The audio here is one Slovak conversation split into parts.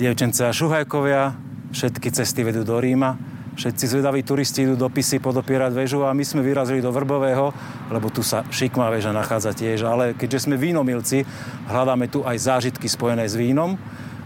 dievčence a šuhajkovia, všetky cesty vedú do Ríma, všetci zvedaví turisti idú do Pisy podopierať väžu a my sme vyrazili do Vrbového, lebo tu sa šikmá väža nachádza tiež, ale keďže sme vínomilci, hľadáme tu aj zážitky spojené s vínom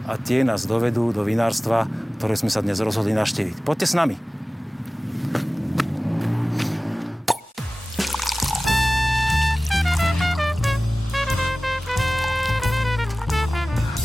a tie nás dovedú do vinárstva, ktoré sme sa dnes rozhodli naštíviť. Poďte s nami.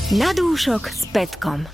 Na dúšok s Petkom.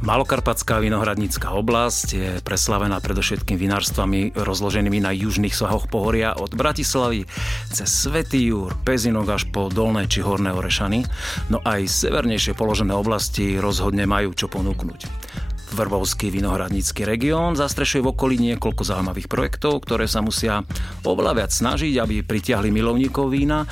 Malokarpatská vinohradnícka oblasť je preslavená predovšetkým vinárstvami rozloženými na južných svahoch pohoria od Bratislavy cez Svetý Júr, Pezinok až po Dolné či Horné Orešany, no aj severnejšie položené oblasti rozhodne majú čo ponúknuť. Vrbovský vinohradnícky región zastrešuje v okolí niekoľko zaujímavých projektov, ktoré sa musia oveľa viac snažiť, aby pritiahli milovníkov vína,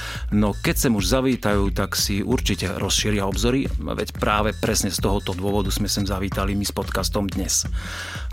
no keď sem už zavítajú, tak si určite rozšíria obzory, veď práve presne z tohoto dôvodu sme sem zavítali my s podcastom dnes.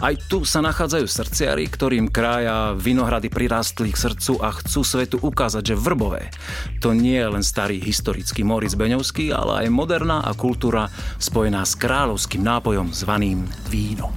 Aj tu sa nachádzajú srdciari, ktorým krája vinohrady prirástli k srdcu a chcú svetu ukázať, že Vrbové to nie je len starý historický Moritz Beňovský, ale aj moderná a kultúra spojená s kráľovským nápojom zvaným víno.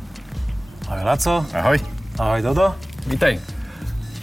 Ahoj Laco. Ahoj. Ahoj Dodo. Vítaj.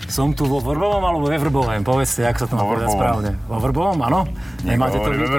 Som tu vo Vrbovom alebo ve Vrbovém? Povedzte, jak sa to má povedať správne. Vo Vrbovom, áno? Nemáte to v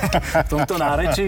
v tomto nárečí?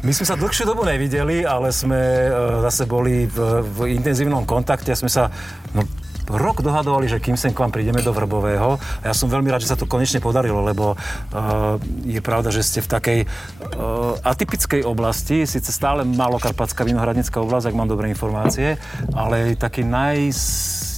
My sme sa dlhšiu dobu nevideli, ale sme e, zase boli v, v intenzívnom kontakte. Sme sa no, rok dohadovali, že kým sem k vám prídeme do Vrbového. A ja som veľmi rád, že sa to konečne podarilo, lebo uh, je pravda, že ste v takej uh, atypickej oblasti, síce stále malokarpatská vinohradnická oblasť, ak mám dobré informácie, ale taký naj,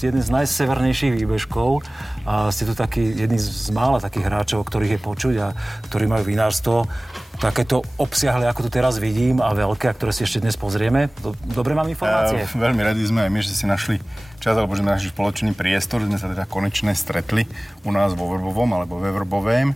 jeden z najsevernejších výbežkov. A ste tu taký jedný z mála takých hráčov, ktorých je počuť a ktorí majú vinárstvo takéto obsiahle, ako tu teraz vidím a veľké, a ktoré si ešte dnes pozrieme. Dobre mám informácie? Uh, veľmi radi sme aj my, že si našli čas, alebo že našli spoločný priestor, sme sa teda konečne stretli u nás vo Vrbovom alebo ve Vrbovém.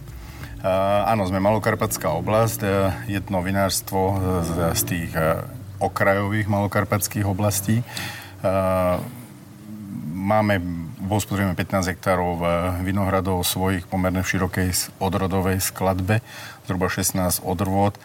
Áno, sme Malokarpatská oblasť, uh, jedno vinárstvo z, z tých uh, okrajových malokarpatských oblastí. Uh, máme hospodárime 15 hektárov vinohradov svojich pomerne v širokej odrodovej skladbe, zhruba 16 odrôd,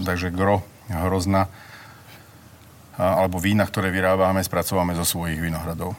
takže gro hrozna alebo vína, ktoré vyrábame, spracovávame zo svojich vinohradov.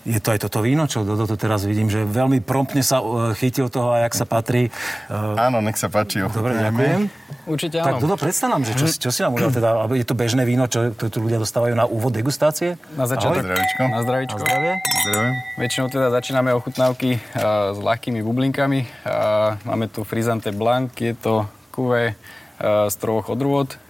Je to aj toto víno, čo Dodo to teraz vidím, že veľmi promptne sa uh, chytil toho a jak sa patrí. Uh, áno, nech sa páči. Dobre, ďakujem. Určite áno. Tak Dodo, predstav nám, že čo, čo si nám udial teda, je to bežné víno, čo, tu ľudia dostávajú na úvod degustácie? Na začiatok. Zdravičko. Na zdravičko. Na zdravie. Zdravím. Väčšinou teda začíname ochutnávky uh, s ľahkými bublinkami. Uh, máme tu Frizante Blanc, je to kuve uh, z troch odrôd.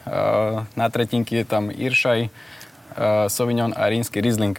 Uh, na tretinky je tam Iršaj, uh, Sauvignon a rínsky Riesling.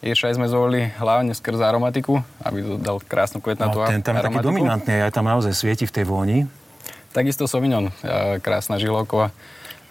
Iršaj sme zvolili hlavne skrz aromatiku, aby to dal krásnu kvetnatú no, ten tam je taký dominantný, aj tam naozaj svieti v tej vôni. Takisto Sauvignon, krásna žilovková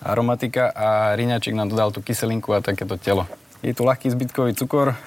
aromatika a riňačik nám dodal tú kyselinku a takéto telo. Je tu ľahký zbytkový cukor,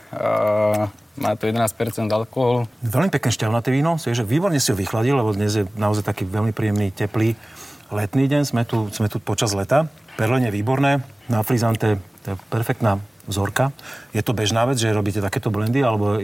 má to 11% alkoholu. Veľmi pekné šťavnaté víno, že výborne si ho vychladil, lebo dnes je naozaj taký veľmi príjemný, teplý letný deň, sme tu, sme tu počas leta. Perlenie výborné, na frizante to je perfektná vzorka. Je to bežná vec, že robíte takéto blendy, alebo,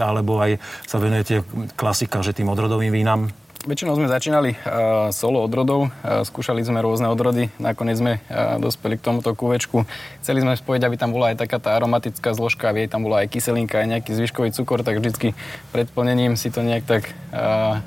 alebo aj sa venujete klasika, že tým odrodovým vínam? Väčšinou sme začínali uh, solo odrodov, uh, skúšali sme rôzne odrody, nakoniec sme uh, dospeli k tomuto kúvečku. Chceli sme spojiť, aby tam bola aj taká tá aromatická zložka, aby tam bola aj kyselinka, aj nejaký zvyškový cukor, tak vždycky pred plnením si to nejak tak uh,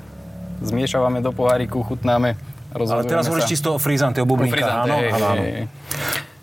zmiešavame do poháriku, chutnáme, Ale teraz hovoríš čisto o frizante, o bublinkách, áno? Hej, áno.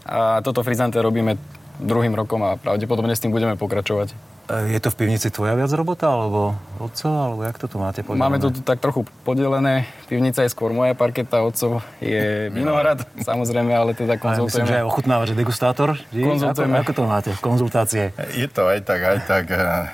A toto frizante robíme druhým rokom a pravdepodobne s tým budeme pokračovať. E, je to v pivnici tvoja viac robota, alebo otco, alebo jak to tu máte podelené? Máme to tu tak trochu podelené. Pivnica je skôr moja parketa, otcov je vinohrad, samozrejme, ale teda konzultujeme. Myslím, že aj ochutnávač, degustátor. Konzultujeme. Ako, ako to máte? Konzultácie? Je to aj tak, aj tak.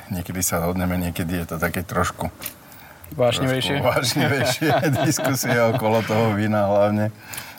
Niekedy sa hodneme, niekedy je to také trošku Vážnevejšie. Vážnevejšie diskusie okolo toho vína hlavne.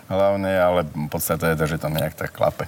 Hlavne, ale v podstate je to, že to nejak tak klape.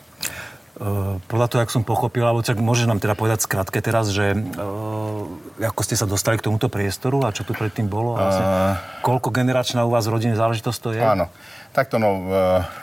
Uh, podľa toho, jak som pochopil, alebo tak môžeš nám teda povedať skratke teraz, že uh, ako ste sa dostali k tomuto priestoru a čo tu predtým bolo? A vlastne, uh, koľko generačná u vás v rodine záležitosť to je? Áno. Takto no,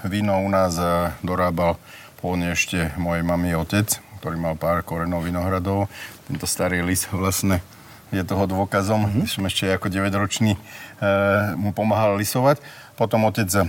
víno u nás dorábal pôvodne ešte mojej mami otec, ktorý mal pár korenov vinohradov. Tento starý lis vlastne je toho dôkazom. Mm-hmm. Som ešte ako 9-ročný e, mu pomáhal lisovať. Potom otec e, e,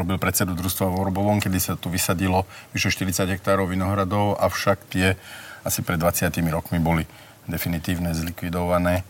robil predsedu družstva v Orbovom, kedy sa tu vysadilo vyše 40 hektárov vinohradov, avšak tie asi pred 20 rokmi boli definitívne zlikvidované.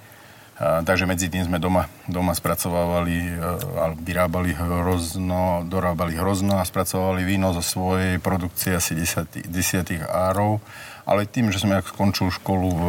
Takže medzi tým sme doma, doma spracovávali, alebo vyrábali hrozno, dorábali hrozno a spracovali víno zo svojej produkcie asi 10, 10 árov. Ale tým, že som skončil školu v,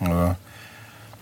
v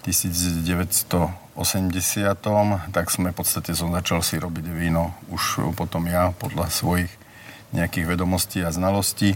1980, tak sme v podstate som začal si robiť víno už potom ja podľa svojich nejakých vedomostí a znalostí.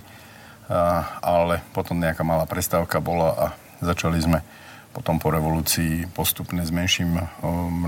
A, ale potom nejaká malá prestávka bola a začali sme potom po revolúcii postupne s menším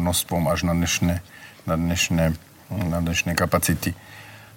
množstvom až na dnešné, na dnešné, na dnešné kapacity.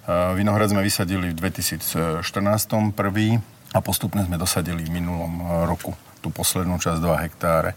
Vinohrad sme vysadili v 2014 prvý a postupne sme dosadili v minulom roku tú poslednú časť 2 hektáre.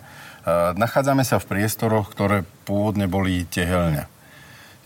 Nachádzame sa v priestoroch, ktoré pôvodne boli tehelňa.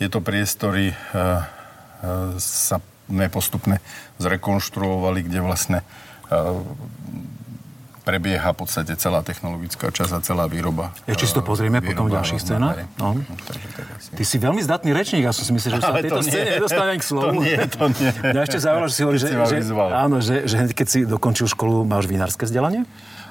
Tieto priestory sa postupne zrekonštruovali, kde vlastne prebieha v podstate celá technologická časť a celá výroba. Ešte si to pozrieme výroba, potom v ďalších scénach. No. Ty si veľmi zdatný rečník, ja som si myslel, že sa v tejto scéne nedostanem k slovu. To nie, to nie. Ja ešte zaujímavé, že si hovorí, že, že, áno, že, že keď si dokončil školu, máš vinárske vzdelanie?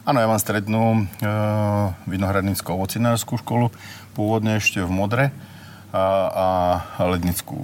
Áno, ja mám strednú e, vinohradnícku ovocinárskú školu, pôvodne ešte v Modre a, a Lednickú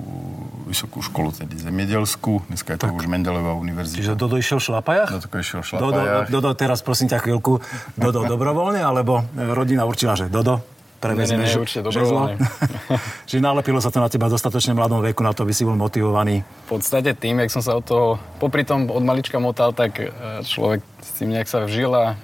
vysokú školu, tedy Zemiedelskú. Dneska je to tak. už Mendelová univerzita. Čiže Dodo išiel v šlapajach? Dodo išiel v šlapajach. Dodo, Dodo, teraz prosím ťa chvíľku, Dodo dobrovoľne, alebo rodina určila, že Dodo, prevezme ne, ne, určite dobrovoľne. Čiže nalepilo sa to na teba dostatočne mladom veku, na to by si bol motivovaný. V podstate tým, jak som sa od toho, popri tom od malička motal, tak e, človek s tým nejak sa vžil a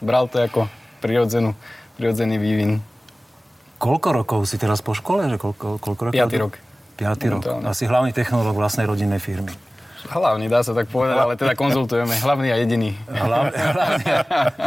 bral to ako prirodzenú, prirodzený vývin. Koľko rokov si teraz po škole? Že koľko, koľko rokov? Piatý rok. Piatý rok. Asi hlavný technológ vlastnej rodinnej firmy. Hlavný, dá sa tak povedať, ale teda konzultujeme. Hlavný a jediný. Hlavný, hlavný.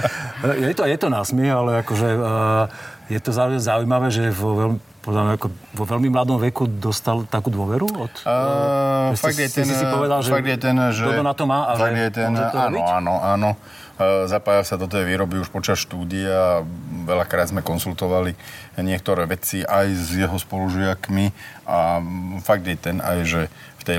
je, to, je to násmiech, ale akože uh, je to zaujímavé, že vo veľmi, podľa mňa, ako vo veľmi mladom veku dostal takú dôveru od... Uh, fakt je ten, si povedal, že fakt je ten, že... na to má a fakt že je ten, áno, áno, áno. E, zapája sa do tej výroby už počas štúdia. Veľakrát sme konsultovali niektoré veci aj s jeho spolužiakmi a fakt je ten aj, že v tej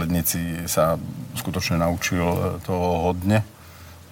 lednici sa skutočne naučil toho hodne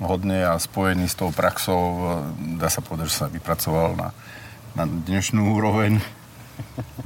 hodne a spojený s tou praxou, dá sa povedať, že sa vypracoval na, na dnešnú úroveň.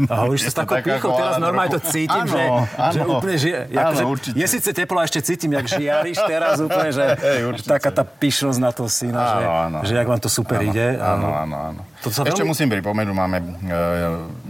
A hovoríš to s takou pýchou, teraz normálne to cítim, áno, že, áno, že úplne žije. Áno, že. Je síce teplo a ešte cítim, jak žiariš teraz úplne, že hey, taká tá pyšnosť na to syna, áno, že, áno, že jak vám to super áno, ide. Áno, áno, áno. To sa ešte veľmi... musím pripomenúť, máme, e,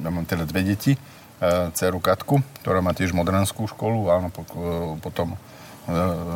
ja mám teda dve deti, e, dceru Katku, ktorá má tiež modernskú školu, áno, potom e,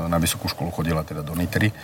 na vysokú školu chodila teda do Nitry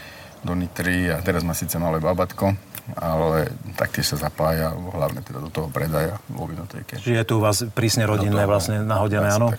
do Nitry a teraz má síce malé babatko, ale taktiež sa zapája hlavne teda do toho predaja vo vinotéke. Čiže je tu u vás prísne rodinné vlastne nahodené, áno?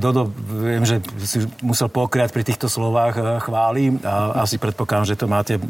Dodo, viem, že si musel pokriať pri týchto slovách chváli a asi predpokladám, že to máte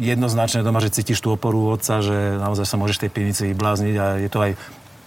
jednoznačne doma, že cítiš tú oporu otca, že naozaj sa môžeš tej pivnici vyblázniť a je to aj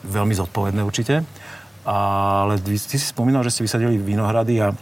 veľmi zodpovedné určite. Ale ty si spomínal, že ste vysadili vinohrady a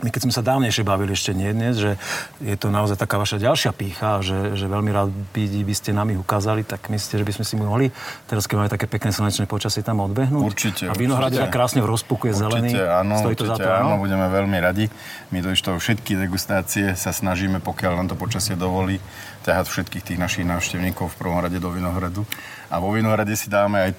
my keď sme sa dávnejšie bavili, ešte nie dnes, že je to naozaj taká vaša ďalšia pícha, že, že veľmi rád by, by ste nám ich ukázali, tak myslíte, že by sme si mohli teraz, keď máme také pekné slnečné počasie, tam odbehnúť? Určite. A vinohrad je tak krásne v rozpuku, je zelený. Určite, áno, Stojí to určite, za to, áno, áno, budeme veľmi radi. My to všetky degustácie sa snažíme, pokiaľ nám to počasie dovolí, ťahať všetkých tých našich návštevníkov v prvom rade do Vinohradu. A vo Vinohrade si dáme aj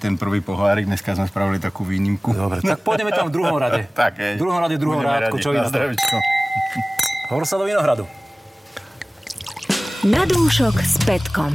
ten prvý pohárik. Dneska sme spravili takú výnimku. Dobre, tak pôjdeme tam v druhom rade. tak, hej. V druhom rade, v druhom rádku. Čo na zdravičko. Hovor sa do Vinohradu. Na dúšok s Petkom.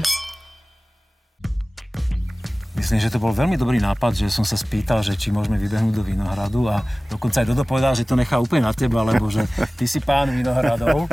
Myslím, že to bol veľmi dobrý nápad, že som sa spýtal, že či môžeme vybehnúť do Vinohradu a dokonca aj Dodo povedal, že to nechá úplne na teba, lebo že ty si pán Vinohradov.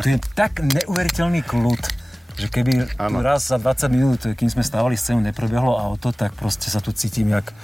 Tu je tak neuveriteľný kľud že keby tu raz za 20 minút, kým sme stávali scénu, neprebehlo auto, tak proste sa tu cítim jak e,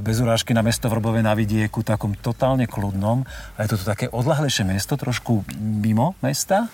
bez urážky na mesto Vrbové na vidieku, takom totálne kľudnom. A je to tu také odlahlejšie mesto, trošku mimo mesta.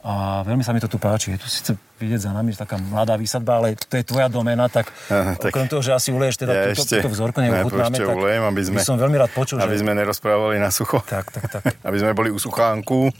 A veľmi sa mi to tu páči. Je tu síce vidieť za nami taká mladá výsadba, ale to je tvoja domena, tak, Aha, tak okrem toho, že asi uleješ teda ja túto, ešte, túto vzorku, neochutnáme, tak ulejem, aby sme, by som veľmi rád počul, aby že... sme nerozprávali na sucho. Tak, tak, tak. aby sme boli u suchánku.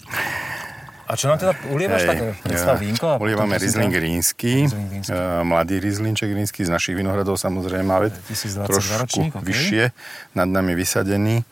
A čo nám teda ulievaš také? Predstav vínko? Ulievame Riesling rínsky, eh, mladý Rieslinček rínsky z našich vinohradov samozrejme, ale 1022 trošku okej. vyššie, nad nami vysadený,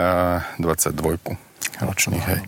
eh, 22 ročných, hej.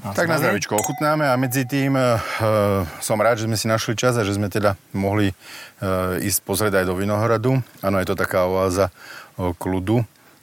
A Tak na zdravičko ochutnáme a medzi tým uh, som rád, že sme si našli čas a že sme teda mohli uh, ísť pozrieť aj do Vinohradu. Áno, je to taká oáza uh, kľudu.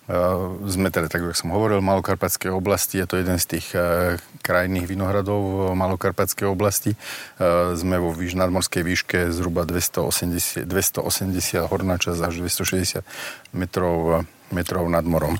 Uh, sme teda, tak ako som hovoril, v Malokarpatskej oblasti. Je to jeden z tých uh, krajných vinohradov Malokarpatskej oblasti. Uh, sme vo výš, nadmorskej výške zhruba 280, 280 horná časť až 260 metrov, metrov nad morom.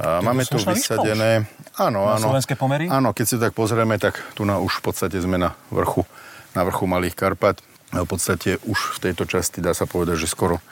Máme tu vysadené... Áno, áno. slovenské pomery? Áno, keď si tak pozrieme, tak tu na už v podstate sme na vrchu, na vrchu Malých Karpat. V podstate už v tejto časti dá sa povedať, že skoro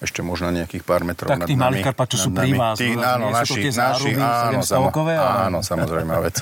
ešte možno nejakých pár metrov Tak nad tých. Malých Karpat, čo sú pri vás, Tí, no, áno, našich, záruby áno, samo, 700-kové, ale- áno, samozrejme vec.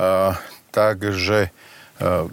Uh, takže uh,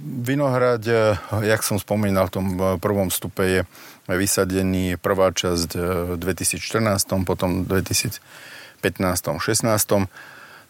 Vinohrad, eh, jak som spomínal, v tom eh, prvom stupe je vysadený prvá časť eh, v 2014, potom v 2015, 16.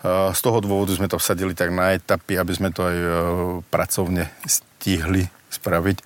Eh, Z toho dôvodu sme to vsadili tak na etapy, aby sme to aj eh, pracovne stihli spraviť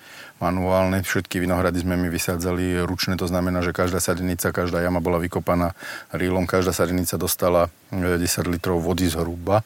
manuálne. Všetky vinohrady sme my vysádzali ručne, to znamená, že každá sadenica, každá jama bola vykopaná rílom, každá sadenica dostala eh, 10 litrov vody zhruba.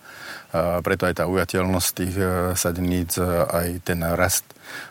A preto aj tá ujateľnosť tých eh, sadeníc, eh, aj ten rast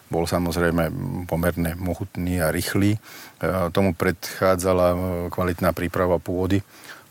bol samozrejme pomerne mohutný a rýchly. Eh, Tomu predchádzala eh, kvalitná príprava pôdy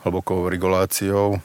hlbokou reguláciou.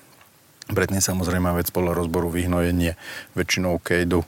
Predtým samozrejme vec podľa rozboru vyhnojenie väčšinou kejdu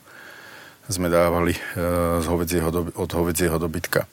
sme dávali e, z hovedzieho, od hovedzieho dobytka.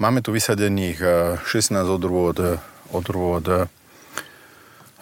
Máme tu vysadených e, 16 odrôd, e, odrôd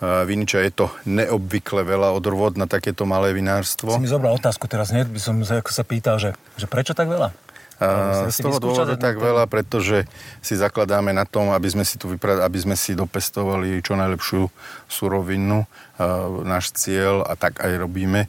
viniča. Je to neobvykle veľa odrôd na takéto malé vinárstvo. Si mi zobral otázku teraz, hneď by som sa, sa pýtal, že, že prečo tak veľa? A z toho dôvodu tak to? veľa, pretože si zakladáme na tom, aby sme si, tu vypra- aby sme si dopestovali čo najlepšiu surovinu. A náš cieľ, a tak aj robíme, e,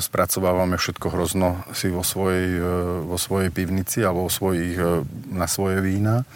spracovávame všetko hrozno si vo svojej, e, vo svojej pivnici alebo vo svojich, e, na svoje vína.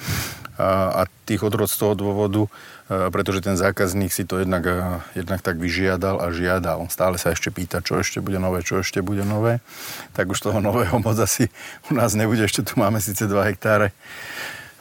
A, a tých odrod z toho dôvodu, e, pretože ten zákazník si to jednak, e, jednak tak vyžiadal a žiada. On stále sa ešte pýta, čo ešte bude nové, čo ešte bude nové. Tak už toho nového moc asi u nás nebude. Ešte tu máme síce 2 hektáre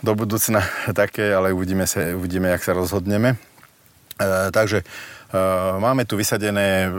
do budúcna také, ale uvidíme, sa, uvidíme jak sa rozhodneme. E, takže máme tu vysadené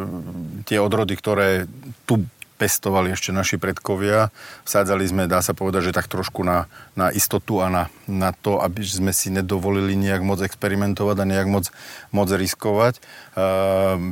tie odrody, ktoré tu pestovali ešte naši predkovia. Vsádzali sme, dá sa povedať, že tak trošku na, na istotu a na, na to, aby sme si nedovolili nejak moc experimentovať a nejak moc, moc riskovať. E,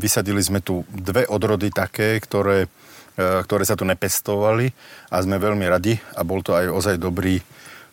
vysadili sme tu dve odrody také, ktoré, e, ktoré sa tu nepestovali a sme veľmi radi a bol to aj ozaj dobrý,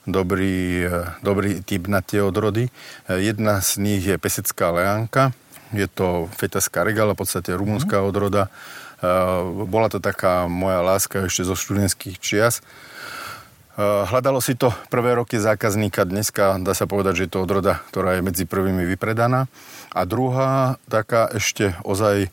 dobrý, e, dobrý typ na tie odrody. E, Jedna z nich je pesecká leánka, je to fetaská regala, v podstate rumunská odroda. E, Bola to taká moja láska ešte zo študentských čias. E, Hľadalo si to prvé roky zákazníka, dneska dá sa povedať, že je to odroda, ktorá je medzi prvými vypredaná. A druhá taká ešte ozaj, e,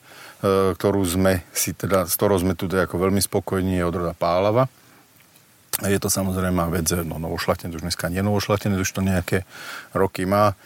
ktorú sme si teda, s ktorou sme tu teda ako veľmi spokojní, je odroda Pálava. Je to samozrejme vec, no novošlachtené, už dneska nie novošlachtené, už to nejaké roky má.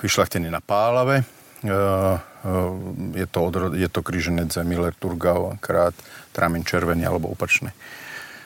Vyšlachtený na Pálave. Uh, je, to odrod, je to kryženec Miller Turgau, krát Tramin červený alebo opačný.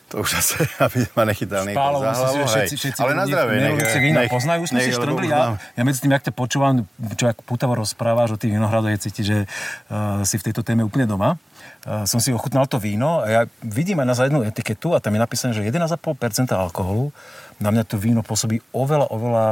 To už asi, aby ma nechytal niekto za hlavu. všetci, všetci Ale na zdravie. nech- milujúci víno nech- poznajú, sme nech- si už Ja, ja medzi tým, jak ťa počúvam, čo ako pútavo rozprávaš o tých vinohradoch, je cítiť, že uh, si v tejto téme úplne doma. Uh, som si ochutnal to víno a ja vidím aj na zadnú etiketu a tam je napísané, že 11,5% alkoholu. Na mňa to víno pôsobí oveľa, oveľa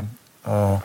uh,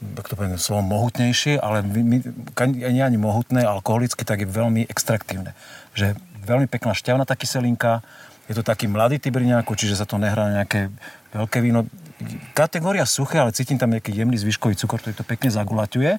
tak to poviem slovo mohutnejšie, ale nie ani mohutné, alkoholické, tak je veľmi extraktívne. Že veľmi pekná šťavnatá kyselinka, je to taký mladý typ Briňáku, čiže sa to nehrá nejaké veľké víno. Kategória suché, ale cítim tam nejaký jemný zvyškový cukor, ktorý to pekne zagulaťuje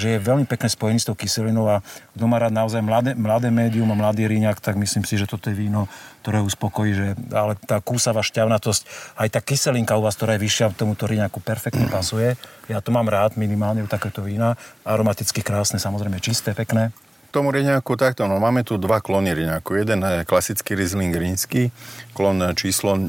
že je veľmi pekné spojenie s tou kyselinou a kto má rád naozaj mladé, mladé médium a mladý ríňak, tak myslím si, že toto je víno, ktoré uspokojí, že, ale tá kúsavá šťavnatosť, aj tá kyselinka u vás, ktorá je vyššia, tomuto ríňaku perfektne pasuje. Ja to mám rád minimálne u takéto vína. Aromaticky krásne, samozrejme čisté, pekné. Tomu riňaku takto, no máme tu dva klony riňaku. Jeden je klasický Riesling rínsky, klon číslo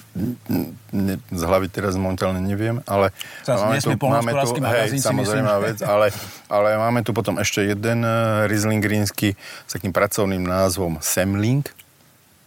ne, z hlavy teraz momentálne neviem, ale Zas máme tu, máme tu hej, samozrejme vec, ale, ale máme tu potom ešte jeden uh, Riesling rínsky s takým pracovným názvom Semling,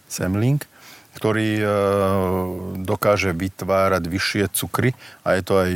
Semling, ktorý uh, dokáže vytvárať vyššie cukry a je to aj,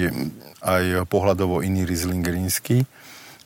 aj pohľadovo iný Riesling rínsky. E,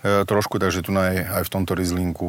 trošku, takže tu aj, aj v tomto rizlinku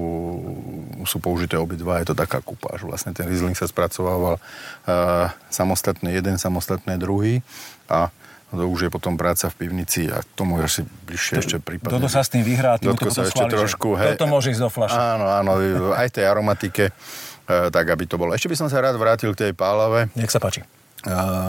sú použité obidva, je to taká kupáž. Vlastne ten rizling sa spracovával uh, samostatne jeden, samostatné druhý a to už je potom práca v pivnici a k tomu asi bližšie to, ešte prípadne. Toto sa s tým vyhrá, tým to sa ešte trošku, hej, toto môže ísť do flaše. Áno, áno, aj tej aromatike, uh, tak aby to bolo. Ešte by som sa rád vrátil k tej pálave. Nech sa páči.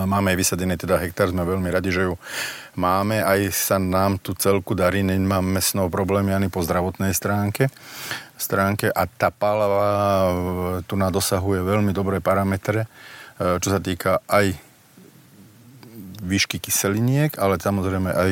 Máme aj vysadený teda hektár, sme veľmi radi, že ju máme. Aj sa nám tu celku darí, nemáme s problémy ani po zdravotnej stránke. stránke a tá pálava tu na dosahuje veľmi dobré parametre, e, čo sa týka aj výšky kyseliniek, ale samozrejme aj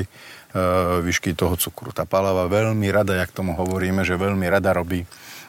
výšky toho cukru. Tá pálava veľmi rada, jak tomu hovoríme, že veľmi rada robí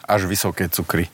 až vysoké cukry.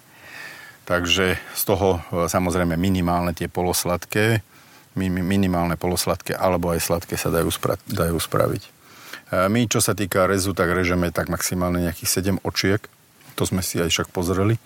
Takže z toho samozrejme minimálne tie polosladké minimálne polosladké alebo aj sladké sa dajú, spra- dajú spraviť. My, čo sa týka rezu, tak režeme tak maximálne nejakých 7 očiek. To sme si aj však pozreli,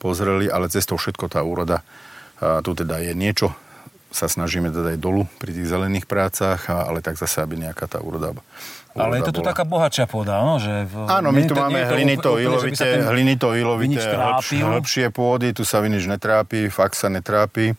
pozreli ale cez to všetko tá úroda tu teda je niečo, sa snažíme teda aj dolu pri tých zelených prácach, ale tak zase, aby nejaká tá úroda ale je to tu taká bohatšia pôda, no? Že v... Áno, my tu to, máme hlinito-ilovité, hlinito-ilovité hĺbšie pôdy, tu sa vinič netrápi, fakt sa netrápi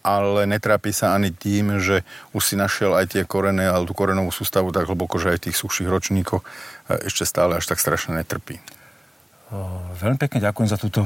ale netrápi sa ani tým, že už si našiel aj tie korene, ale tú korenovú sústavu tak hlboko, že aj v tých suchších ročníkoch ešte stále až tak strašne netrpí. Veľmi pekne ďakujem za túto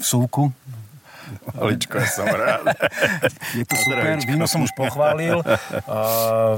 vsúvku Oličko, ja som rád. Je to super, víno som už pochválil. A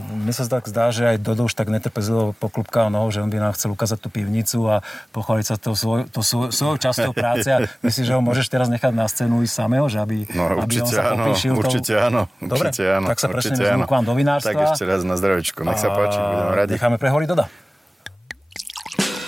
mne sa tak zdá, že aj Dodo už tak netrpezlivo poklupkal nohou, že on by nám chcel ukázať tú pivnicu a pochváliť sa to svoj, to svoj, svojou častou práce. A myslíš, že ho môžeš teraz nechať na scénu ísť samého, že aby, no, aby on sa popíšil áno, určite áno. Dobre, určite áno, tak sa presuneme k vám do vinárstva. Tak ešte raz na zdravičko, nech sa páči, budem radi. Necháme prehovoriť Doda.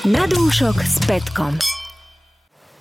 Na dúšok s Petkom.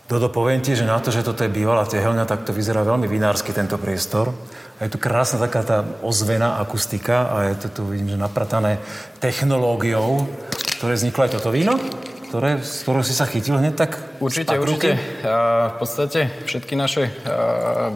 Dodo, poviem ti, že na to, že toto je bývalá tehelňa, tak to vyzerá veľmi vinársky tento priestor. A je tu krásna taká tá ozvená akustika a je to tu, vidím, že napratané technológiou, ktoré vzniklo aj toto víno, ktoré, z ktorého si sa chytil hneď tak Určite, určite. A v podstate všetky naše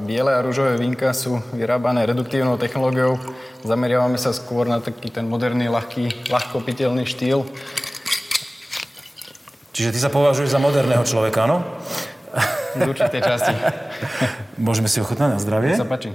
biele a rúžové vínka sú vyrábané reduktívnou technológiou. Zameriavame sa skôr na taký ten moderný, ľahký, ľahkopiteľný štýl. Čiže ty sa považuješ za moderného človeka, áno? Z určitej časti. Môžeme si ochutnať na zdravie? Sa páči.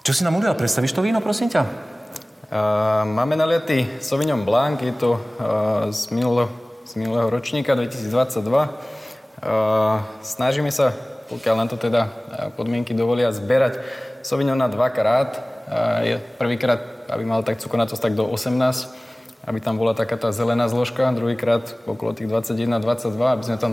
Čo si nám udial? Predstavíš to víno, prosím ťa? Uh, máme naliatý Sauvignon Blanc, je to uh, z, minulo, z minulého ročníka 2022. Uh, snažíme sa, pokiaľ nám to teda podmienky dovolia, zberať Sauvignona dvakrát. Uh, je prvýkrát, aby mal tak cukonatosť tak do 18 aby tam bola taká tá zelená zložka, druhýkrát okolo tých 21-22, aby sme tam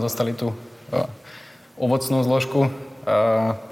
dostali tú ovocnú zložku.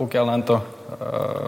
Pokiaľ nám to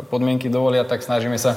podmienky dovolia, tak snažíme sa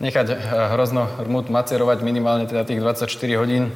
nechať hrozno rmut macerovať minimálne teda tých 24 hodín.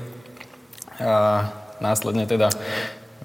A následne teda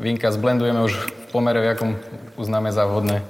vínka zblendujeme už v pomere, v akom uznáme za vhodné.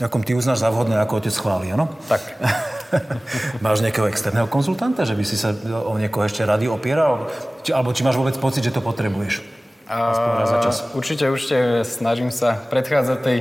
Akom ty uznáš za vhodné, ako otec chváli, áno? Tak. máš nejakého externého konzultanta, že by si sa o niekoho ešte rady opieral? Či, alebo či máš vôbec pocit, že to potrebuješ? A, za čas. Určite, určite snažím sa predchádzať tej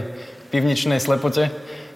pivničnej slepote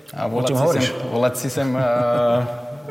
a volať, si sem, volať si sem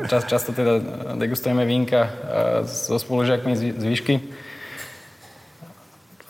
čas, často teda degustujeme vínka so spolužiakmi z výšky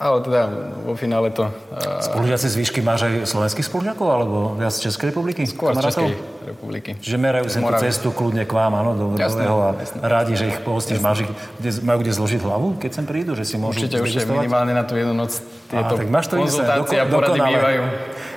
ale teda vo finále to... Uh... Spolužiaci z výšky máš aj slovenských spolužiakov, alebo viac z Českej republiky? Skôr z Českej republiky. Čiže merajú sa tú cestu kľudne k vám, áno, do Vrbového a jasné. rádi, že ich pohostíš. Máš ich, kde, majú kde zložiť hlavu, keď sem prídu, že si môžu Určite, určite minimálne na tú jednu noc tieto Aha, tak máš to konzultácie a porady bývajú.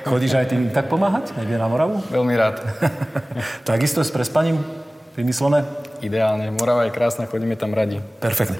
Chodíš aj tým tak pomáhať, niekde na Moravu? Veľmi rád. Takisto s prespaním vymyslené? Ideálne. Morava je krásna, chodíme tam radi. Perfektne.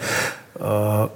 Uh,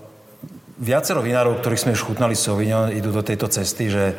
viacero vinárov, ktorých sme už chutnali Sauvignon, idú do tejto cesty, že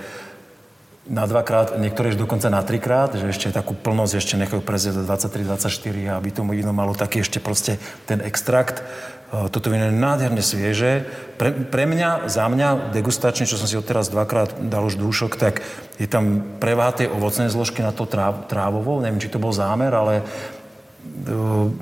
na dvakrát, niektoré už dokonca na trikrát, že ešte takú plnosť ešte nechajú prezieť do 23-24, aby to víno malo taký ešte proste ten extrakt. E, toto víno je nádherne svieže. Pre, pre mňa, za mňa, degustačne, čo som si odteraz dvakrát dal už dúšok, tak je tam preváha tej ovocnej zložky na to tráv, trávovou. Neviem, či to bol zámer, ale uh,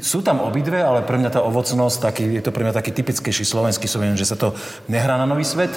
sú tam obidve, ale pre mňa tá ovocnosť, taký, je to pre mňa taký typickejší slovenský soven, že sa to nehrá na nový svet,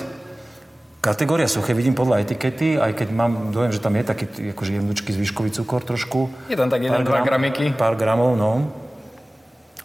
Kategória suché vidím podľa etikety, aj keď mám dojem, že tam je taký akože jemnučký zvyškový cukor trošku. Je tam tak 1-2 gram, gramiky. Pár gramov, no.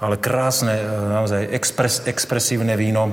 Ale krásne, e, naozaj expres, expresívne víno.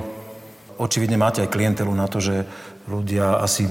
Očividne máte aj klientelu na to, že ľudia asi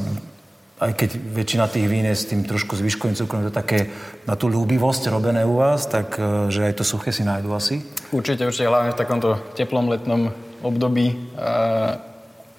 aj keď väčšina tých vín je s tým trošku zvyškovým cukrom, to také na tú ľúbivosť robené u vás, tak e, že aj to suché si nájdu asi? Určite, určite, hlavne v takomto teplom letnom období. A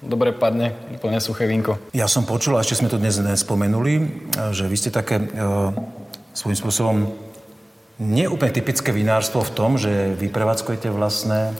dobre padne, úplne suché vínko. Ja som počul, a ešte sme to dnes nespomenuli, že vy ste také e, svojím spôsobom neúplne typické vinárstvo v tom, že vy prevádzkujete vlastné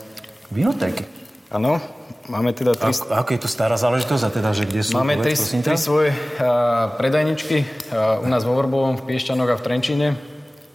vinotéky. Áno, máme teda tri... Ako, ako je to stará záležitosť a teda, že kde sú? Máme tri, tri svoje uh, predajničky uh, u nás vo Vrbovom, v Piešťanoch a v Trenčíne.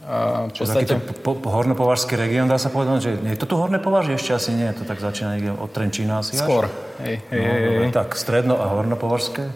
A v podstate... Taký po, po, hornopovažský región, dá sa povedať, že je to tu horné považie? Ešte asi nie, to tak začína niekde od Trenčína asi Skôr. Hej, hej, no, hej, hej. Tak, stredno a hornopovažské?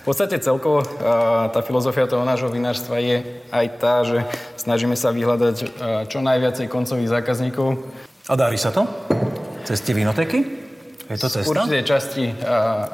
v podstate celkovo tá filozofia toho nášho vinárstva je aj tá, že snažíme sa vyhľadať čo najviacej koncových zákazníkov. A darí sa to? Cez tie vinotéky? Je to cesta? V určitej časti,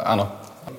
áno.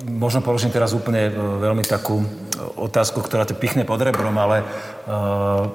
Možno položím teraz úplne e, veľmi takú e, otázku, ktorá to pichne pod rebrom, ale uh,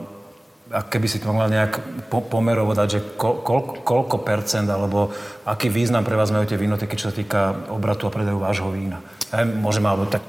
a keby si to mohla nejak po, pomerovo dať, že ko, koľko, koľko percent alebo aký význam pre vás majú tie vínoteky, čo sa týka obratu a predaju vášho vína? Ja, môžeme, alebo tak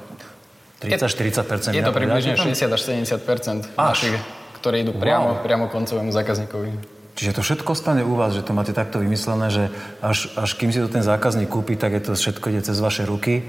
30-40%. Je to približne 60 až 70% našich, ktoré idú priamo, wow. priamo koncovému zákazníkovi. Čiže to všetko stane u vás, že to máte takto vymyslené, že až, až kým si to ten zákazník kúpi, tak je to všetko ide cez vaše ruky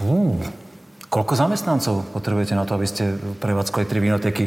Uh, koľko zamestnancov potrebujete na to, aby ste prevádzkovali tri vinotéky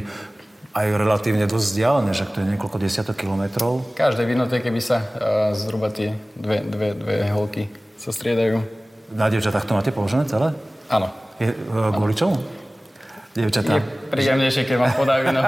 aj relatívne dosť vzdialené, že to je niekoľko desiatok kilometrov? Každej vinotéke by sa uh, zhruba tie dve, dve, dve holky sa striedajú. Na devčatách to máte položené celé? Áno. Je, uh, kvôli čomu? Dievčatá. Je príjemnejšie, keď vám podajú. No.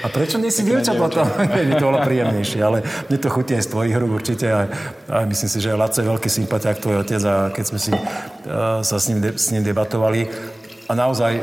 a prečo nie si dievča potom? Nie, to bolo príjemnejšie, ale mne to chutí aj z tvojich rúk určite. A, a myslím si, že Laco je veľký sympatiák tvoj otec a keď sme si uh, sa s ním, de, s ním debatovali, a naozaj e,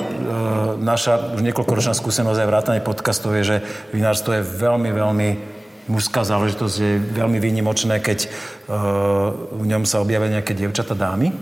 naša už niekoľkoročná skúsenosť aj vrátane podcastov je, že vinárstvo je veľmi, veľmi mužská záležitosť, je veľmi výnimočné, keď e, v ňom sa objavia nejaké dievčata dámy.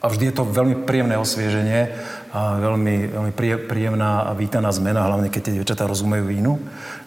A vždy je to veľmi príjemné osvieženie a veľmi, veľmi príjemná a vítaná zmena, hlavne keď tie dievčatá rozumejú vínu,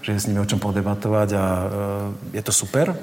že je s nimi o čom podebatovať a e, je to super.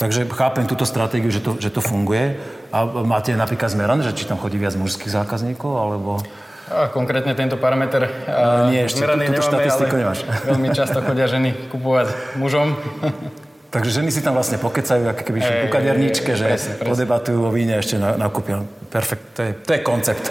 Takže chápem túto stratégiu, že to, že to funguje. A máte napríklad zmerané, že či tam chodí viac mužských zákazníkov, alebo... A konkrétne tento parameter a, nie, ešte túto štatistiku nemáš. veľmi často chodia ženy kupovať mužom. Takže ženy si tam vlastne pokecajú, ako keby šli po kaderníčke, že presne, presne. podebatujú o víne ešte nakúpia. Perfekt, to je, to je koncept.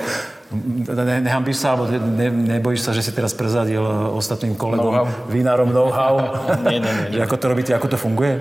Ne, nehambíš sa, alebo ne, nebojíš sa, že si teraz prezadil ostatným kolegom, know-how. vinárom know-how? nie, nie, nie. ako to robíte, ako to funguje?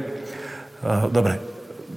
Uh, dobre.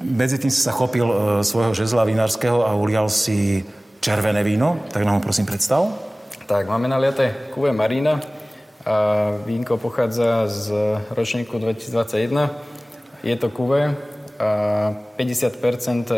Medzi tým si sa chopil uh, svojho žezla vinárskeho a ulial si červené víno, tak nám ho prosím predstav. Tak, máme naliaté kuve Marina. A vínko pochádza z ročníku 2021. Je to. A 50%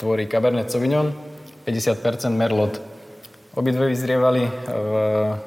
tvorí Cabernet Sauvignon, 50% Merlot. Obidve vyzrievali v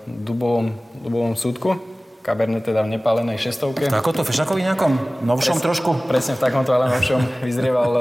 dubovom, dubovom súdku. Cabernet teda v nepálenej šestovke. V takomto fešakovi nejakom novšom presne, trošku? Presne v takomto, ale novšom vyzrieval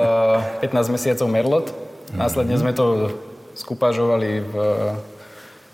15 eh, mesiacov Merlot. Následne sme to skúpažovali v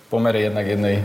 pomere jednak jednej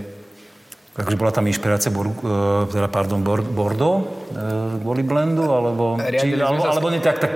Takže bola tam inšpirácia bor, e, teda, pardon, Bordeaux e, kvôli blendu, alebo, či, alebo, alebo nie tak, tak,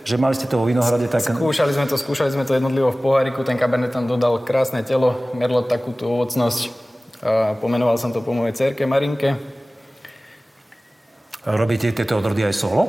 že mali ste to vo Vinohrade tak... Skúšali sme to, skúšali sme to jednotlivo v poháriku, ten kabernet tam dodal krásne telo, merlo takú tú ovocnosť. A pomenoval som to po mojej cerke Marinke. A robíte tieto odrody aj solo?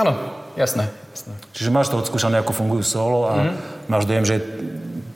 Áno, jasné. jasné. Čiže máš to odskúšané, ako fungujú solo a mm-hmm. máš dojem, že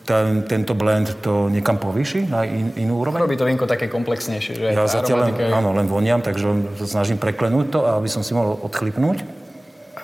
ten, tento blend to niekam povýši na in, inú úroveň? Robí to vínko také komplexnejšie, že Ja zatiaľ len, je... áno, len voniam, takže snažím preklenúť to, aby som si mohol odchlipnúť.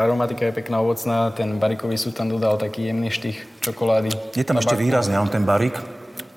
aromatika je pekná, ovocná, ten barikový súd tam dodal taký jemný štých čokolády. Je tam ešte výrazne, on ten barik,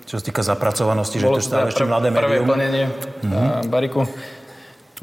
čo sa týka zapracovanosti, že Bolo to stále ešte mladé prvé médium. plnenie mm-hmm. bariku.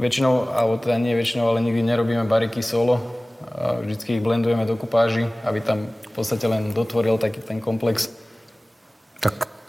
Väčšinou, alebo teda nie väčšinou, ale nikdy nerobíme bariky solo. Vždycky ich blendujeme do kupáži, aby tam v podstate len dotvoril taký ten komplex.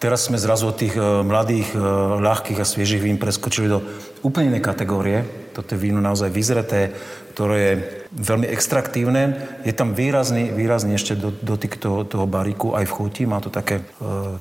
Teraz sme zrazu od tých e, mladých, e, ľahkých a sviežých vín preskočili do úplne inej kategórie. Toto je víno naozaj vyzreté, ktoré je veľmi extraktívne. Je tam výrazný, výrazný ešte do, dotyk toho, toho baríku aj v chuti. Má to také e,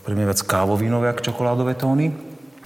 pre mňa viac kávovínové, ako čokoládové tóny.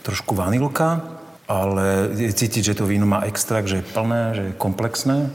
Trošku vanilka, ale je cítiť, že to víno má extrakt, že je plné, že je komplexné.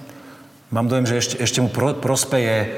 Mám dojem, že ešte, ešte mu pro, prospeje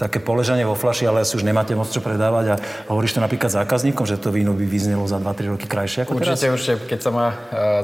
také poležanie vo flaši, ale asi už nemáte moc čo predávať a hovoríš to napríklad zákazníkom, že to víno by vyznelo za 2-3 roky krajšie ako teraz? Určite, určite, keď sa ma a,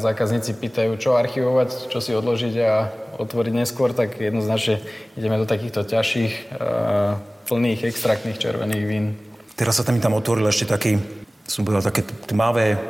zákazníci pýtajú, čo archivovať, čo si odložiť a otvoriť neskôr, tak jednoznačne ideme do takýchto ťažších, a, plných, extraktných červených vín. Teraz sa tam tam otvoril ešte taký, som povedal, také tmavé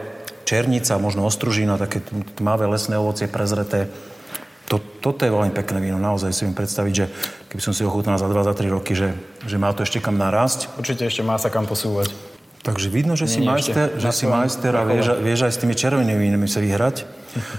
černica, možno ostružina, také tmavé lesné ovocie prezreté. To, toto je veľmi pekné víno, naozaj si viem predstaviť, že keby som si ochutnal za 2 za 3 roky, že, že má to ešte kam narásť. Určite ešte má sa kam posúvať. Takže vidno, že si Nie, nie, majster, že si majster a vieš, vieš aj s tými červenými vínami sa vyhrať.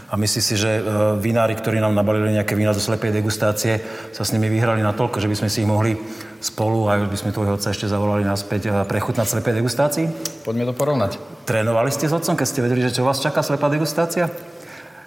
A myslíš si, že uh, vinári, ktorí nám nabalili nejaké vína do slepej degustácie, sa s nimi vyhrali natoľko, že by sme si ich mohli spolu, aj by sme tvojho otca ešte zavolali naspäť, uh, prechutnať slepej degustácii? Poďme to porovnať. Trénovali ste s otcom, keď ste vedeli, že čo vás čaká slepá degustácia?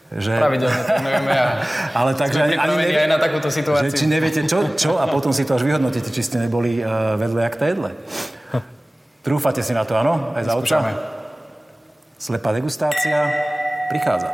Že... Pravidelne trénujeme a Ale takže ani, sme ani pripravení nevie- aj na takúto Že, situáciu. či neviete čo, čo a potom si to až vyhodnotíte, či ste neboli uh, vedle jak jedle. Trúfate si na to, áno? Aj za otca? Slepá degustácia prichádza.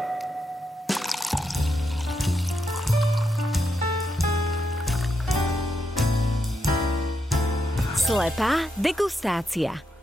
Slepá degustácia.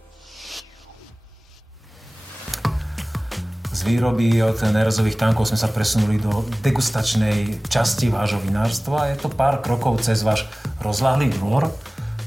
Z výroby od nerezových tankov sme sa presunuli do degustačnej časti vášho vinárstva. Je to pár krokov cez váš rozláhlý dvor.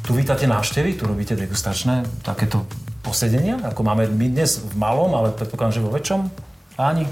Tu vítate návštevy, tu robíte degustačné takéto posedenia, ako máme my dnes v malom, ale predpokladám, že vo väčšom. Áni,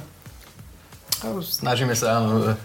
No, Snažíme sa, áno,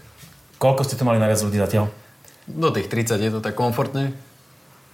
koľko ste to mali najviac ľudí zatiaľ? do tých 30 je to tak komfortne.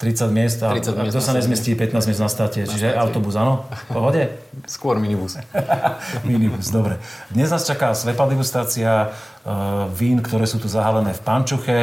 30 miest a 30 miest kto na sa nezmestí 15 miest na state, čiže state. autobus, áno? V pohode? Skôr minibus. Minibus, dobre. Dnes nás čaká slepá degustácia uh, vín, ktoré sú tu zahalené v pančuche.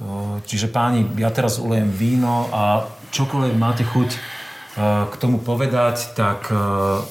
Uh, čiže páni, ja teraz ulejem víno a čokoľvek máte chuť uh, k tomu povedať, tak uh,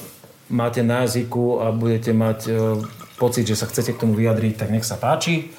máte na jazyku a budete mať uh, pocit, že sa chcete k tomu vyjadriť, tak nech sa páči.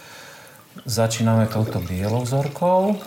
Začíname touto bielou vzorkou.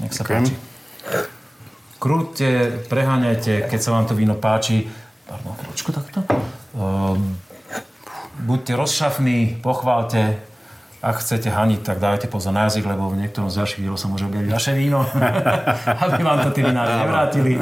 Nech sa Ďakujem. páči. Krúťte, preháňajte, keď sa vám to víno páči. Pardon, chvíľočku takto. Um, buďte rozšafní, pochválte. Ak chcete haniť, tak dajte pozor na jazyk, lebo v niektorom z vašich dielov sa môže objaviť vaše víno, aby vám to tí vinári nevrátili.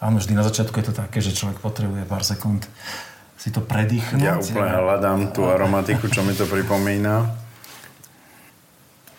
Áno, vždy na začiatku je to také, že človek potrebuje pár sekúnd si to predýchnuť. Ja úplne hľadám tú aromatiku, čo mi to pripomína.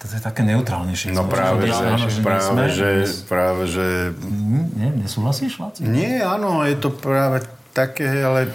To je také neutrálnejšie. No práve, že- áno, že práve, sme- že, práve, že... Hm, Nie, nesúhlasíš, Laci? Nie, áno, je to práve také, ale...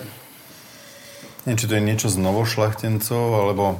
Neviem, či to je niečo z novošlachtencov, alebo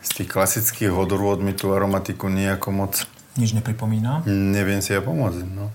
z tých klasických odrôd mi tú aromatiku nejako moc... Nič nepripomína. Neviem si ja pomôcť, no.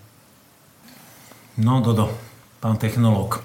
No, Dodo, pán technológ.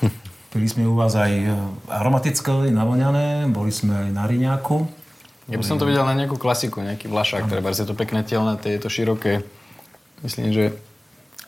Pili sme u vás aj e, aromatické, navoňané, boli sme aj na Riňáku. Ja by som to videl na nejakú klasiku, nejaký vlašák, treba, je to pekné telnaté, je to široké. Myslím, že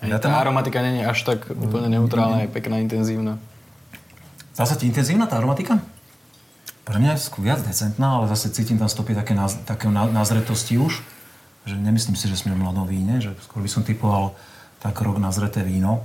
Ja tá aromatika není až tak úplne neutrálna, je pekná, intenzívna. Zdá sa ti intenzívna tá aromatika? Pre mňa je viac decentná, ale zase cítim tam stopy také, náz, také ná- názretosti už. Že nemyslím si, že sme v mladom víne, že skôr by som typoval tak rok nazreté víno.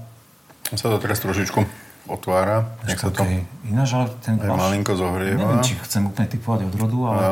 Sa to teraz trošičku otvára. Nech sa to Také Ináč, ale ten aj malinko zohrieva. Neviem, či chcem úplne typovať odrodu, ale... A,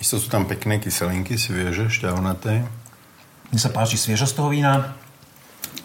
isto sú tam pekné kyselinky, si vieš, že šťavnaté. Mne sa páči sviežosť toho vína.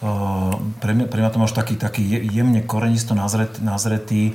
Uh, pre, mňa, pre mňa to máš taký, taký je- jemne korenisto nazret, nazretý,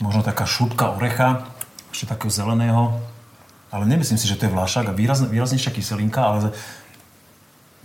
možno taká šupka orecha, ešte takého zeleného. Ale nemyslím si, že to je vlášak a výrazne, výraznejšia kyselinka, ale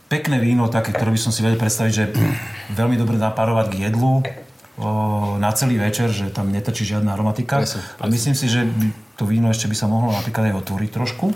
pekné víno, také, ktoré by som si vedel predstaviť, že veľmi dobre napárovať k jedlu. o, na celý večer, že tam netrčí žiadna aromatika. Presne, A myslím si, že by to víno ešte by sa mohlo napríklad aj otvoriť trošku.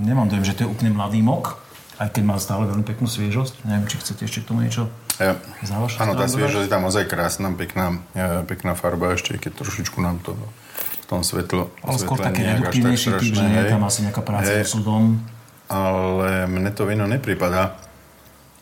Nemám dojem, že to je úplne mladý mok, aj keď má stále veľmi peknú sviežosť. Neviem, či chcete ešte k tomu niečo Ja, za vašu áno, tá sviežosť je tam ozaj krásna, pekná, e, pekná farba ešte, keď trošičku nám to v tom svetlo, Ale skôr svetle taký nie je až tak reduktívnejší typ, že je tam asi nejaká práca s súdom. ale mne to víno nepripadá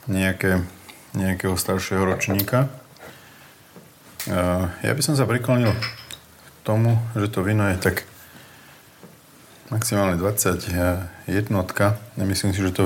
nejaké, nejakého staršieho ročníka. Ja by som sa priklonil k tomu, že to víno je tak maximálne 20 jednotka. Nemyslím si, že to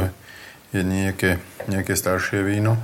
je nejaké, nejaké staršie víno.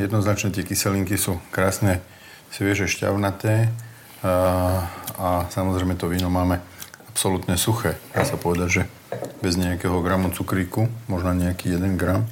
Jednoznačne tie kyselinky sú krásne svieže šťavnaté a, a samozrejme to víno máme absolútne suché. Dá sa povedať, že bez nejakého gramu cukríku, možno nejaký 1 gram,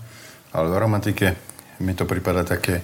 ale v aromatike mi to prípada také,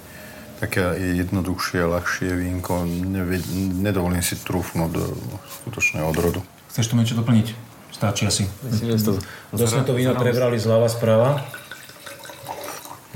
také jednoduchšie, ľahšie vínko. Nevie, nedovolím si trúfnuť do skutočného odrodu. Chceš to niečo doplniť? Stačí asi. Myslím, to... Dosť sme to víno prebrali zľava sprava.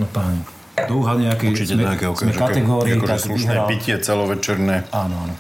No páni, to uhádne, aké Určite sme, také, sme že- kategórii, akože tak slušné vyhral. pitie celovečerné. Áno, áno.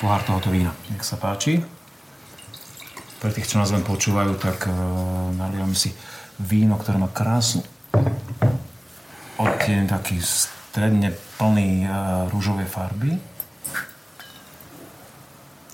Pohár tohoto vína. Nech sa páči. Pre tých, čo nás len počúvajú, tak uh, nalievame si víno, ktoré má krásnu odtieň taký stredne plný uh, rúžovej farby.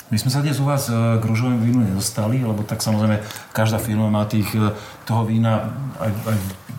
My sme sa dnes u vás uh, k rúžovému vínu nedostali, lebo tak samozrejme každá firma má tých, uh, toho vína, aj, aj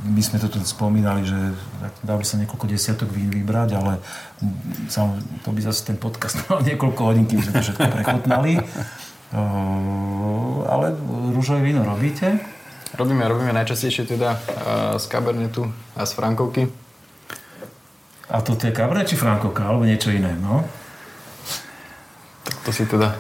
my sme to tu spomínali, že tak dali sa niekoľko desiatok vín vybrať, ale to by zase ten podcast mal niekoľko hodín, kým sme to všetko prechutnali. Uh, ale rúžové víno robíte? Robíme, robíme najčastejšie teda uh, z Cabernetu a z Frankovky. A to je Cabernet či Frankovka, alebo niečo iné, no? Tak to si teda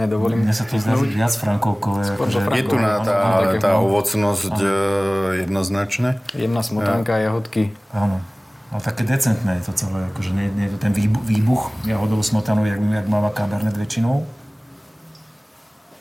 nedovolím. Mne sa to zdá byť viac Frankovkové. Akože- Je tu na tá, Áno, tá no. ovocnosť e, jednoznačné. Jedna smotánka, jahodky. Áno. Ale také decentné je to celé, akože nie, nie je to ten výbuch, výbuch jahodov smotanov, jak, jak máva Cabernet väčšinou.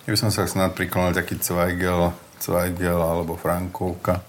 Ja by som sa snad priklonil taký Zweigel, Zweigel alebo Frankovka.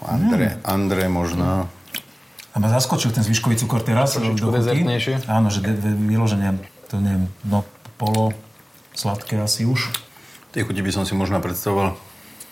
Andre, Andre možno. A ma zaskočil ten zvyškový cukor teraz. Trošičku dezertnejšie. Áno, že de, de, vyloženie, to neviem, no polo sladké asi už. Tie chuti by som si možno predstavoval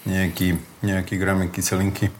nejaký, nejaký gramy kyselinky.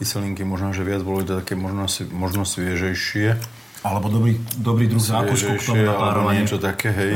Kyselinky možno, že viac boli to také možno, možno sviežejšie. Alebo dobrý, dobrý druh zákušku k tomu napárovaniu. niečo také, hej.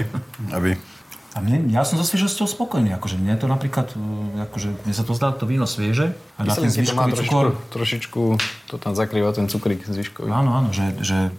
Aby, A mne, ja som so sviežosťou spokojný. Akože mne to napríklad, uh, akože mne sa to zdá to víno svieže. A na ten zvyškový trošičku, cukor. trošičku, to tam zakrýva ten cukrík zvyškový. Áno, áno, že, že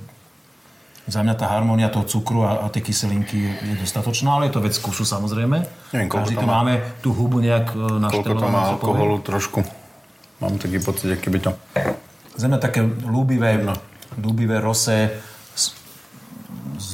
za mňa tá harmónia toho cukru a, a tie kyselinky je, dostatočná, ale je to vec kusu samozrejme. Neviem, Každý to má- máme tú hubu nejak e, koľko to naštelovanú. má alkoholu trošku. Mám taký pocit, aký by to... Za mňa také ľúbivé, ľúbivé rosé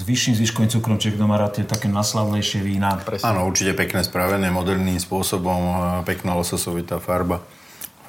vyšším zvyškovým cukrom, čiže kto má rád tie také naslavnejšie vína. Áno, určite pekné spravené, moderným spôsobom, a pekná lososovitá farba.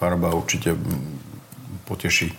Farba určite poteší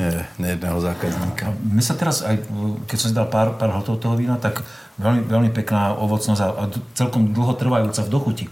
eh, nejedného zákazníka. Mne sa teraz, aj keď som si dal pár, pár hltov toho vína, tak veľmi, veľmi pekná ovocnosť a, a celkom dlho trvajúca v dochuti.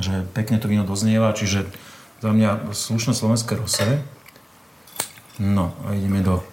Že pekne to víno doznieva, čiže za mňa slušné slovenské rosé. No a ideme do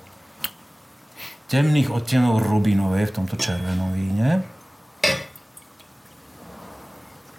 temných odtienov rubinovej v tomto červenom víne.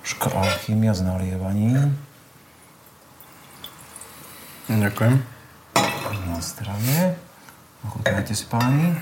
Troška alchymia s nalievaním. Ďakujem. Na zdravie. Ochutnajte si páni.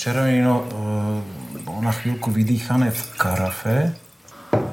Červené víno e, bolo na chvíľku vydýchané v karafe.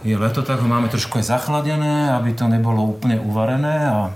Je leto, tak ho máme trošku aj zachladené, aby to nebolo úplne uvarené a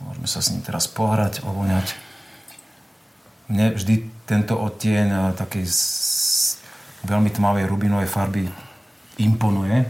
môžeme sa s ním teraz pohrať, ovoňať. Mne vždy tento odtieň e, takej veľmi tmavej rubinovej farby imponuje.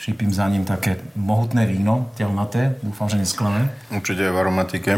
Šípim za ním také mohutné víno, ťaľnaté, dúfam, že nesklame. Určite aj v aromatike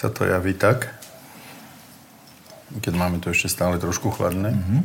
sa to javí tak, keď máme to ešte stále trošku chladné. Mm-hmm.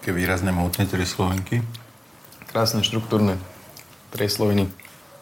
Také výrazné mohutné tri slovenky. Krásne štruktúrne triesloviny.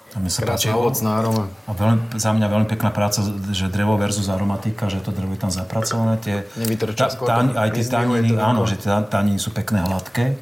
A mne sa Krásna ovocná aroma. a veľmi, za mňa veľmi pekná práca, že drevo versus aromatika, že to drevo je tam zapracované. Tie, tá, to aj tie taniny, áno, že tie taniny sú pekné, hladké,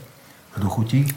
do chuti.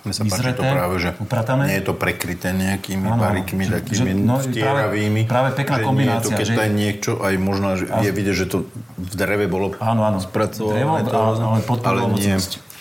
Mne sa páči to práve, že upratané. nie je to prekryté nejakými Áno, barikmi, že- takými že- no, práve- práve pekná že kombinácia, Nie je to, keď že- je niečo, aj možno, že je vidieť, že to v dreve bolo Áno, áno. spracované. Drevo, to- ale- ale ale nie.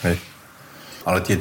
Hej. Ale tie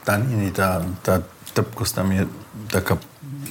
taniny, tá, tá trpkosť tam je taká,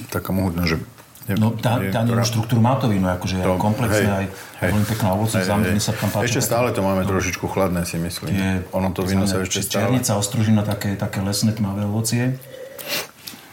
taká mohutná, že... je- No tá, je- tá ktorá- štruktúru má to víno, akože je to- komplexne hej, aj veľmi pekná ovoce, Hej, mne sa tam páči. Ešte stále to máme trošičku chladné, si myslím. tie, ono to víno sa ešte stále... Černica, ostružina, také, také lesné tmavé ovocie.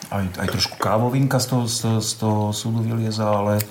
Aj, aj trošku kávovinka z toho, z, toho, z toho súdu vylieza, ale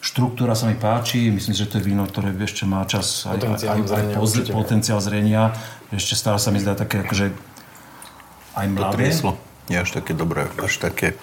štruktúra sa mi páči. Myslím, že to je víno, ktoré ešte má čas aj, aj, Potenciál aj, aj zrenia, poz, určite. potenciál zrenia. Ešte stále sa mi zdá také akože aj To mladé. Je až také dobré, až také...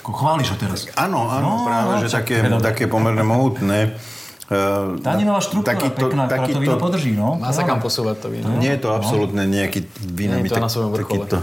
Ako chváliš ho teraz. Áno, áno, No, práve, no, že však také, teda- také pomerne mohutné. Uh, Taninová štruktúra pekná, ktorá to víno podrží, no. Má sa kam posúvať to víno. Nie je to absolútne nejaký vína. Nie je to na svojom vrchole. takýto,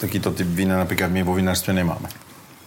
takýto typ vína napríklad my vo vinárstve nemáme.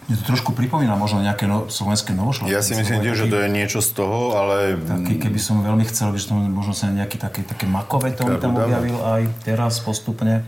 Mne to trošku pripomína možno nejaké no, slovenské novošľadky. Ja si myslím tiež, že to je niečo z toho, ale Taký, keby som veľmi chcel, by som možno sa nejaký také, také makové tóny tam objavil aj teraz postupne.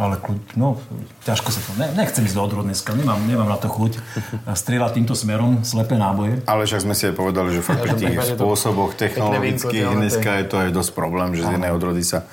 Ale kľud, no, ťažko sa to... Ne, nechcem ísť do odrod dneska, nemám, nemám na to chuť. Strieľať týmto smerom slepé náboje. Ale však sme si aj povedali, že fakt pri každom tých spôsoboch technologických dneska je to aj dosť problém, že z jednej odrody sa e,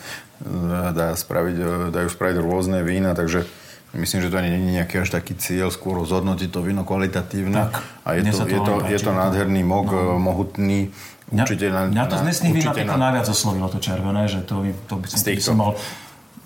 dá spraviť, e, dajú spraviť rôzne vína, takže myslím, že to nie je nejaký až taký cieľ, skôr zhodnotiť to víno kvalitatívne. Tak, A je to, to je to, veľmi je páči. to nádherný mok, no. mohutný. Mňa, Určite na, mňa to z dnesných vín napríklad najviac oslovilo to červené, že to, to by som, by som mal...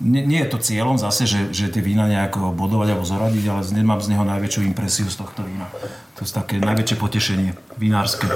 Nie, nie je to cieľom zase, že, že tie vína nejako bodovať alebo zoradiť, ale nemám z neho najväčšiu impresiu z tohto vína. To je také najväčšie potešenie vinárske.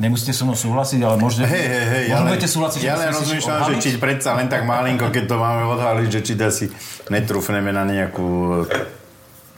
Nemusíte so mnou súhlasiť, ale môžete, Hej, hej, hej, ja len, budete súhlasiť, že ja len rozmýšľam, že či predsa len tak malinko, keď to máme odhaliť, že či si netrúfneme na nejakú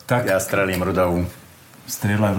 Tak, ja strelím rodavú. strieľaj.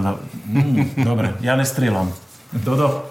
Mm, dobre, ja nestrieľam. Dodo.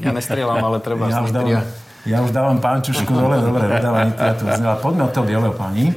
Ja nestrieľam, ale treba Ja dávam, ja už dávam pánčušku dole, dobre, dodávam tu znela. Poďme od toho bieleho pani.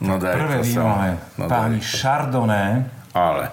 No daj Prvé víno je No pani daj. Chardonnay, Ale.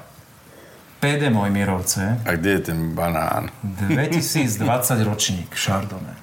PD Mojmirovce, A kde je ten banán? 2020 ročník Chardonnay.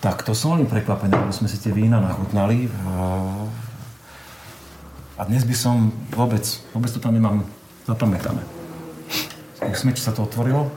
Tak, to som veľmi prekvapený, lebo sme si tie vína nachutnali. A dnes by som vôbec, vôbec to tam nemám zapamätané. Skúsme, či sa to otvorilo.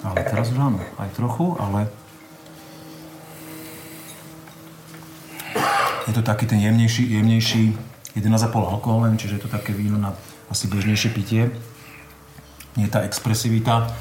Ale teraz už áno, aj trochu, ale... Je to taký ten jemnejší, jemnejší 11,5 alkoholem, čiže je to také víno na asi bežnejšie pitie. Nie je tá expresivita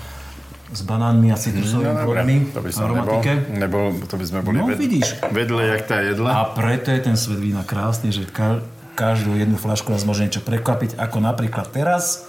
s banánmi a citrusovými plodmi, to by som nebol, aromatike. nebol, to by sme boli No, ved, vidíš. vedle, jak tá jedla. A preto je ten svet vína krásny, že ka- každú jednu flašku nás môže niečo prekvapiť, ako napríklad teraz.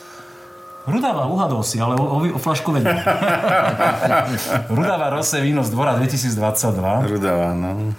Rudava, uhadol si, ale o, o, o flašku vedel. Rudava Rose víno z dvora 2022, Rudavá, no.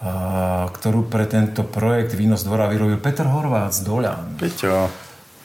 a, ktorú pre tento projekt víno z dvora vyrobil Peter Horvát z Doľan. Peťo,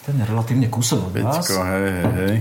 Ten je relatívne kusok od. Peťko, hej, hej, hej.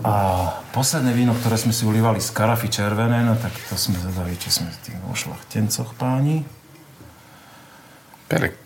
A posledné víno, ktoré sme si ulívali z karafy červené, no tak to sme zadali, či sme v tých šlachtencoch páni. Perek.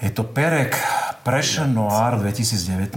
Je to Perek Prešen Noir 2019,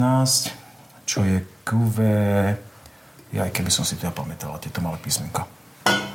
čo je QV... Ja aj keby som si to ja pamätal, tieto malé písmenka.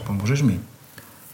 Pomôžeš mi?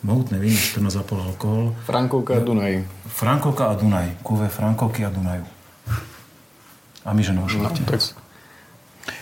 Mohutné víno, 14,5 alkohol. Frankovka Dunaj. Frankovka a Dunaj. QV Frankovky a Dunaju. A my že no, Tak,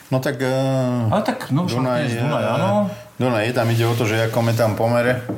No tak... Uh, Ale tak, no, Dunaj, Dunaj, Dunaj, eh, áno. Dunaj, je tam ide o to, že ako je tam pomere.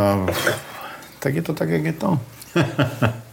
Uh, tak je to tak, jak je to.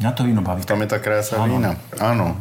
Mňa to víno baví. V tom je tá krása Áno. vína. Áno.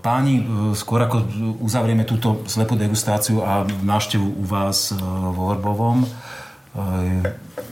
Páni, uh, skôr ako uzavrieme túto slepú degustáciu a návštevu u vás uh, vo Vrbovom, uh,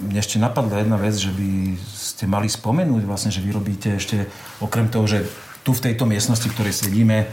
mne ešte napadla jedna vec, že by ste mali spomenúť vlastne, že vy robíte ešte, okrem toho, že tu v tejto miestnosti, v ktorej sedíme,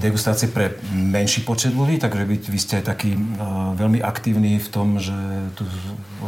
degustácie pre menší počet ľudí, takže vy, vy ste taký veľmi aktívni v tom, že tu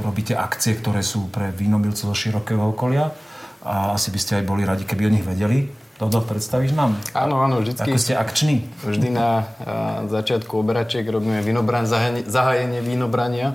robíte akcie, ktoré sú pre vínomilcov zo širokého okolia a asi by ste aj boli radi, keby o nich vedeli. Toto predstavíš nám? áno, áno, vždycky. Ako ste akční? Vždy na začiatku oberačiek robíme vinobran, zahajenie, zahajenie vínobrania.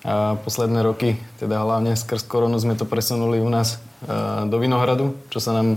A posledné roky, teda hlavne skrz koronu sme to presunuli u nás do Vinohradu, čo sa nám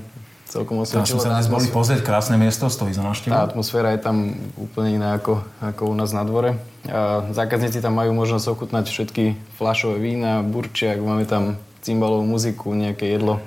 celkom Tam osvedčilo. sme sa dnes boli pozrieť, krásne miesto, stojí za Tá návštevu. atmosféra je tam úplne iná ako, ako u nás na dvore. A zákazníci tam majú možnosť ochutnať všetky fľašové vína, burčiak, máme tam cymbalovú muziku, nejaké jedlo.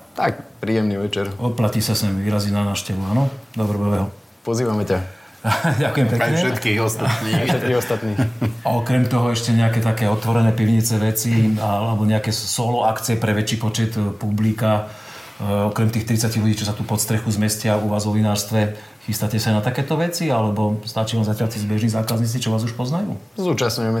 Tak, príjemný večer. Oplatí sa sem vyraziť na návštevu, áno? Dobrového. Pozývame ťa. Ďakujem Aj pekne. všetkých ostatných. Aj všetkých ostatných. A okrem toho ešte nejaké také otvorené pivnice veci alebo nejaké solo akcie pre väčší počet publika. E, Okrem tých 30 ľudí, čo sa tu pod strechu zmestia u vás vo vinárstve, chystáte sa na takéto veci alebo stačí vám zatiaľ tí zbežní zákazníci, čo vás už poznajú? Zúčastňujeme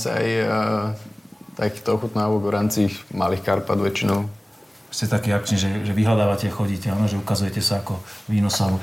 sa aj a, takýchto ochutnávok v rámci malých Karpat väčšinou. Ste takí akční, že, že vyhľadávate, chodíte, áno, že ukazujete sa ako vínosalu.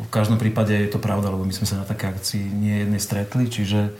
V každom prípade je to pravda, lebo my sme sa na také akcii nie jednej stretli, čiže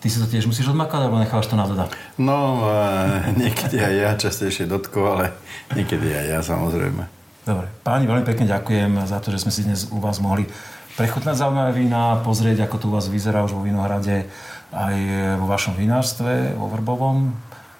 ty si to tiež musíš odmakať, alebo nechávaš to na doda? No, e, niekedy aj ja, častejšie Dotko, ale niekedy aj ja samozrejme. Dobre, páni, veľmi pekne ďakujem za to, že sme si dnes u vás mohli prechutnať zaujímavé vína, pozrieť, ako to u vás vyzerá už vo Vinohrade, aj vo vašom vinárstve, vo Vrbovom.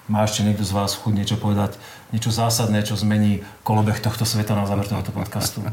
Má ešte niekto z vás chuť niečo povedať, niečo zásadné, čo zmení kolobeh tohto sveta na záver tohoto podcastu?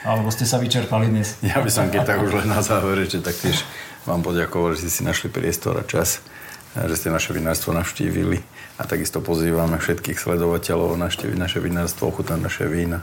Alebo ste sa vyčerpali dnes? Ja by som keď tak už len na závere, že taktiež vám poďakoval, že ste si našli priestor a čas, že ste naše vinárstvo navštívili a takisto pozývame všetkých sledovateľov navštíviť naše vinárstvo, ochutnať naše vína,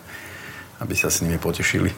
aby sa s nimi potešili.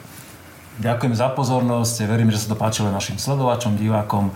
Ďakujem za pozornosť, verím, že sa to páčilo našim sledovačom, divákom.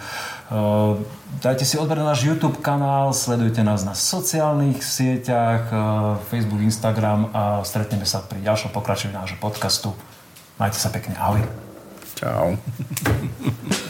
Uh, Dajte si odber na náš YouTube kanál, sledujte nás na sociálnych sieťach, uh, Facebook, Instagram a stretneme sa pri ďalšom pokračovaní nášho podcastu. Majte sa pekne, ahoj. Čau.